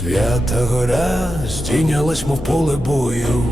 Свята гора здійнялась, мов поле бою.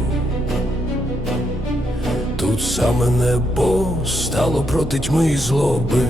Тут саме небо стало проти тьми і злоби.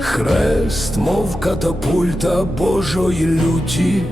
Хрест, мов катапульта Божої люті,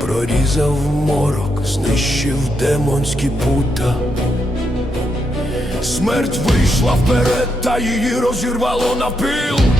прорізав морок, знищив демонські пута. Смерть вийшла вперед, та її розірвало навпіл.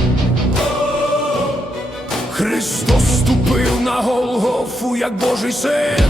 Христос ступив на Голгофу, як Божий син.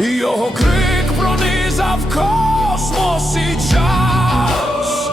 І Його крик пронизав космос і час.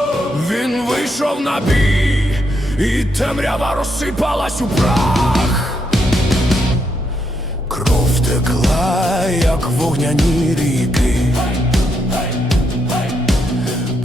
Він вийшов на бій, і темрява розсипалась у прах. Кров текла, як вогняні ріки.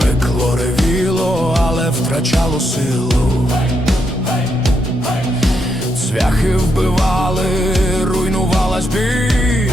Пекло ревіло, але втрачало силу. Цвяхи вбивали, руйнувалась біль.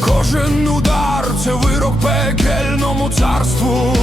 Кожен удар це вирок пекельному царству.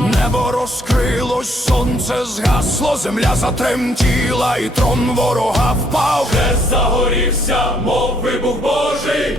Небо розкрилось, сонце згасло, земля затремтіла, і трон ворога впав. Хрест загорівся, мов вибух Божий.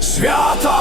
Свята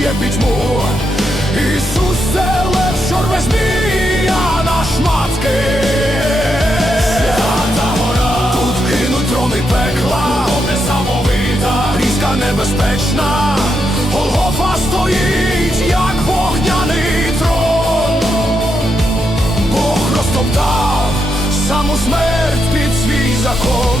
закон.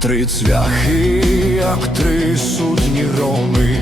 Три цвяхи, як три судні громи,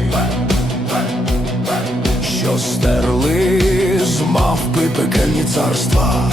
що стерли з мавпи пекельні царства.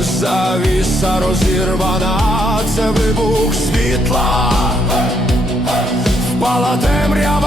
Завіса розірвана, це вибух світла, впала темрява,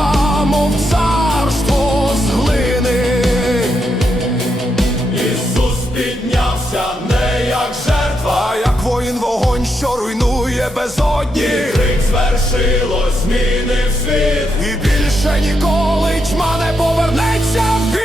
безодні, крик звершилось, змінив світ. і більше ніколи тьма не повернеться в бій.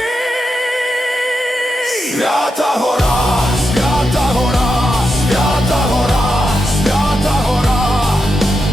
Свята гора, свята гора, свята гора, свята гора,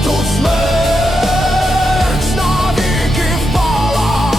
тут смерть навіки впала.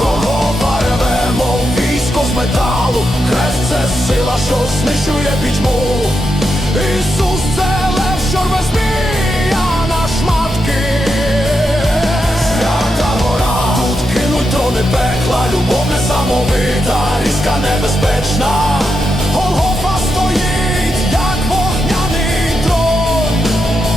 Голова реве, мов військо з металу, хрест це сила, що знищує пітьму. Ісус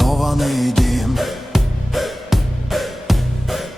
зруйнований дім.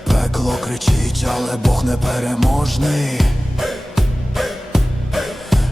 Пекло кричить, але Бог непереможний.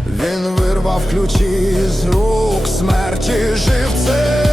Він вирвав ключі з рук смерті живцем.